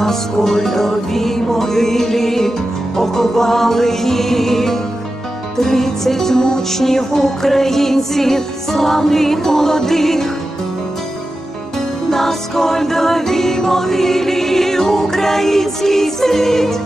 на могилі поховали їх. Тридцять мучнів українців, славних молодих, на скольдовій могилі український світ,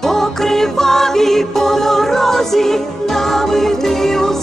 покриваві по дорозі набитий у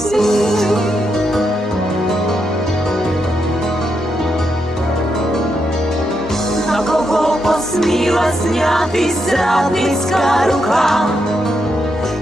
кого знятися знятись рука,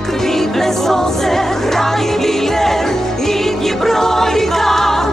квітне сонце, грає вітер і Дніпро ріка,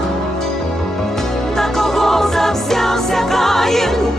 на кого завзявся Каїн,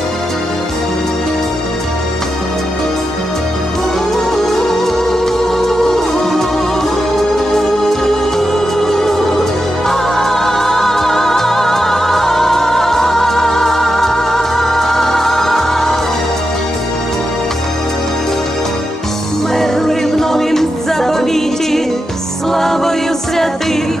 славою святих,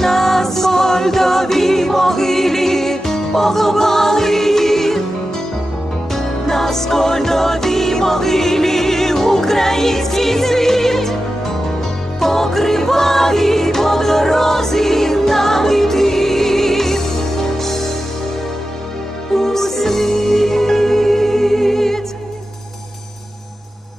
на скольдовій могилі поховали їх, на скольдовій могилі український світ,